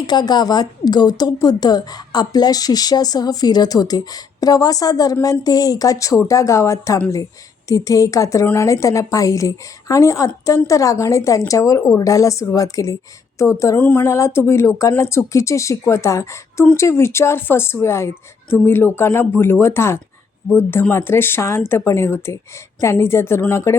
एका गावात गौतम बुद्ध आपल्या शिष्यासह फिरत होते. प्रवासादरम्यान ते एका छोट्या गावात थांबले. तिथे एका तरुणाने त्यांना पाहिले आणि अत्यंत रागाने त्यांच्यावर ओरडायला सुरुवात केली. तो तरुण म्हणाला, "तुम्ही लोकांना चुकीचे शिकवत आहात. तुमचे विचार फसवे आहेत. तुम्ही लोकांना भुलवत आहात." बुद्ध मात्र शांतपणे होते. त्यांनी त्या तरुणाकडे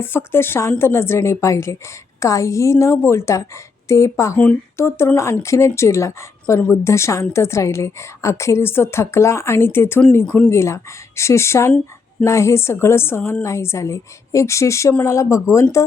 फक्त शांत नजरेने पाहिले. काहीही न बोलता ते पाहून तो तरुण आणखीनच चिडला. पण बुद्ध शांतच राहिले. अखेरीस तो थकला आणि तेथून निघून गेला. शिष्यांना हे सगळं सहन नाही झाले. एक शिष्य म्हणाला, "भगवंत,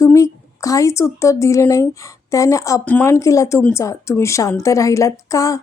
तुम्ही काहीच उत्तर दिले नाही. त्याने अपमान केला तुमचा. तुम्ही शांत राहिलात का?"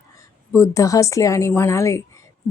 बुद्ध हसले आणि म्हणाले,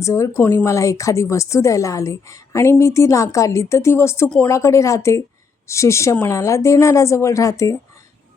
"जर कोणी मला एखादी वस्तू द्यायला आले आणि मी ती नाकारली तर ती वस्तू कोणाकडे राहते?" शिष्य म्हणाला, "देणाऱ्याजवळ राहते."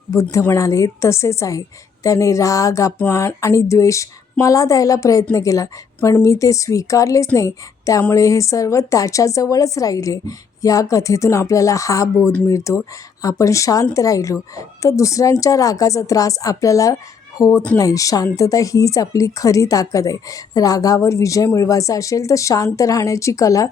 बुद्ध म्हणाले, "तसेच आहे. त्याने राग, अपमान आणि द्वेष मला द्यायला प्रयत्न केला, पण मी ते स्वीकारलेच नाही. त्यामुळे हे सर्व त्याच्याजवळच राहिले." या कथेतून आपल्याला हा बोध मिळतो, आपण शांत राहिलो तर दुसऱ्यांच्या रागाचा त्रास आपल्याला होत नाही. शांतता हीच आपली खरी ताकद आहे. रागावर विजय मिळवायचा असेल तर शांत राहण्याची कला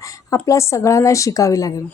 आपल्या सगळ्यांना शिकावी लागेल.